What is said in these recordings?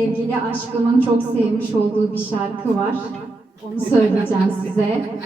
Sevgili aşkımın çok sevmiş olduğu bir şarkı var. Onu söyleyeceğim size.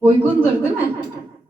Uygundur değil mi?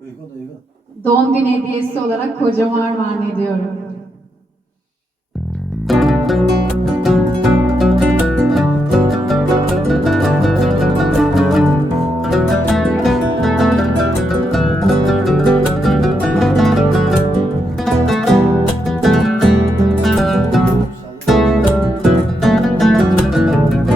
Uygun uygun. Doğum günü hediyesi olarak kocama armağan ediyorum.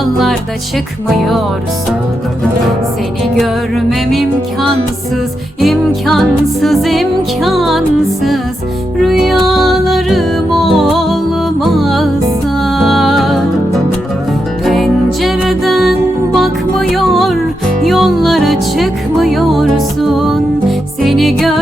Fallarda çıkmıyorsun. Seni görmem imkansız, imkansız, imkansız. Rüyalarım olmazsa. Pencereden bakmıyor, yollara çıkmıyorsun. Seni görmem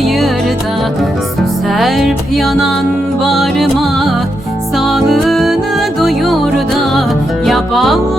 dakika ayır da Su serp yanan bağrıma Sağlığını duyur da. Yaban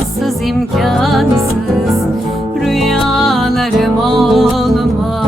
imkansız, imkansız Rüyalarım olmazsa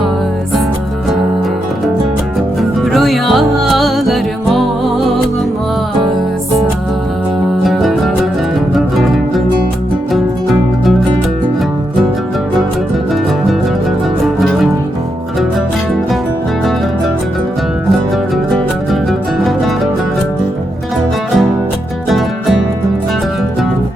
Rüyalarım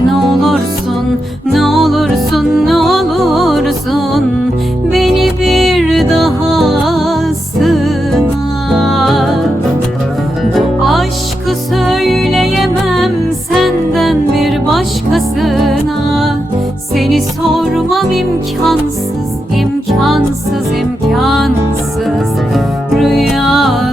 No.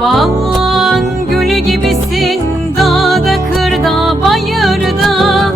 Yaban gülü gibisin Dağda kırda bayırda.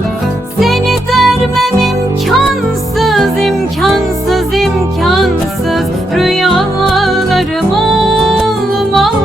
Seni dermem imkansız imkansız imkansız. Rüyalarım olmazsa.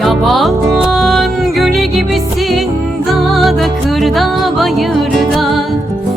Yaban gülü gibisin dağda kırda bayırda.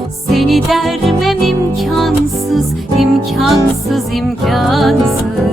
Seni dermem imkansız imkansız imkansız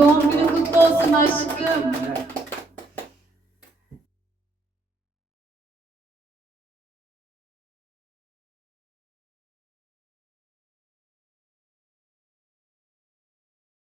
Doğum günün kutlu olsun aşkım.